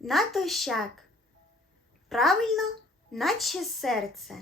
Натощак. Правильно, наче серце.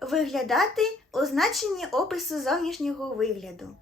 Виглядати у значенні опису зовнішнього вигляду.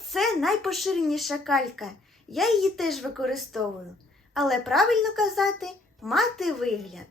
Це найпоширеніша калька. Я її теж використовую. Але правильно казати мати вигляд.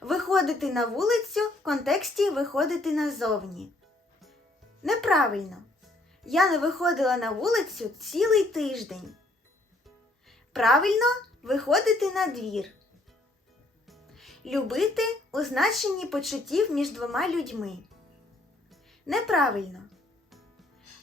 Виходити на вулицю в контексті виходити назовні. Неправильно. Я не виходила на вулицю цілий тиждень. Правильно виходити на двір. Любити у значенні почуттів між двома людьми. Неправильно.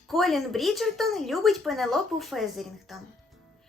Колін Бріджертон любить Пенелопу Фезерінгтон.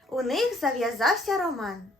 У них зав'язався роман.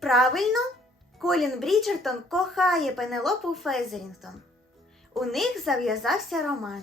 Правильно, Колін Бріджертон кохає Пенелопу Фезерінгтон. У них зав'язався роман.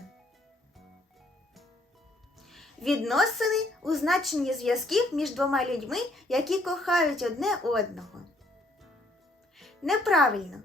Відносини у значенні зв'язків між двома людьми, які кохають одне одного. Неправильно.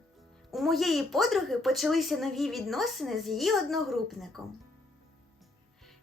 У моєї подруги почалися нові відносини з її одногрупником.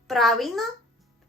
Правильно,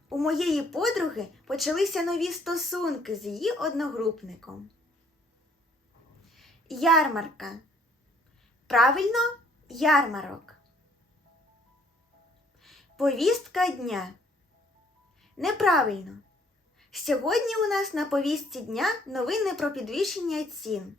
у моєї подруги почалися нові стосунки з її одногрупником. Ярмарка. Правильно, ярмарок. Повістка дня. Неправильно. Сьогодні у нас на повістці дня новини про підвищення цін.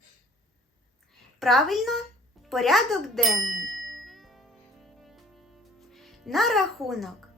Правильно, порядок денний. На рахунок.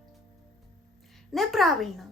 Неправильно.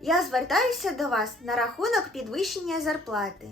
Я звертаюся до вас на рахунок підвищення зарплати.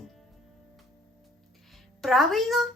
Правильно,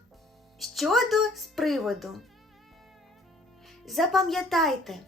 щодо з приводу. Запам'ятайте,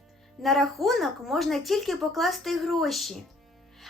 на рахунок можна тільки покласти гроші,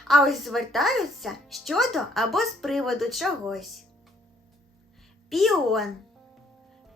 а ось звертаються щодо або з приводу чогось. Піон.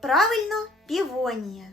Правильно, півонія.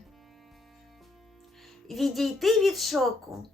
Відійти від шоку.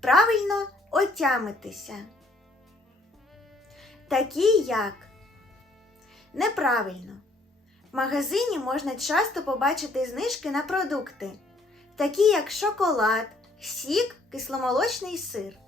Правильно отямитися. Такі як. Неправильно. В магазині можна часто побачити знижки на продукти, такі як шоколад, сік, кисломолочний сир.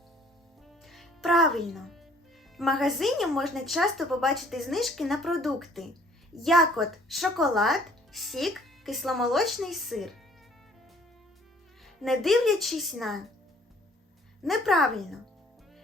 Правильно. В магазині можна часто побачити знижки на продукти, як от шоколад, сік, кисломолочний сир. Не дивлячись на. Неправильно.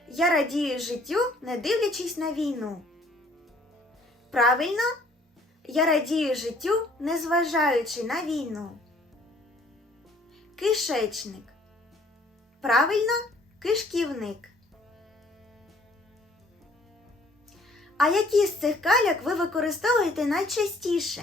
Я радію життю, не дивлячись на війну. Правильно? Я радію життю, незважаючи на війну. Кишечник. Правильно, кишківник. А які з цих каляк ви використовуєте найчастіше?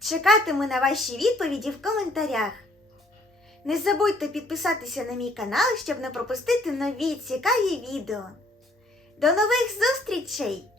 Чекатиму на ваші відповіді в коментарях. Не забудьте підписатися на мій канал, щоб не пропустити нові цікаві відео. До нових зустрічей!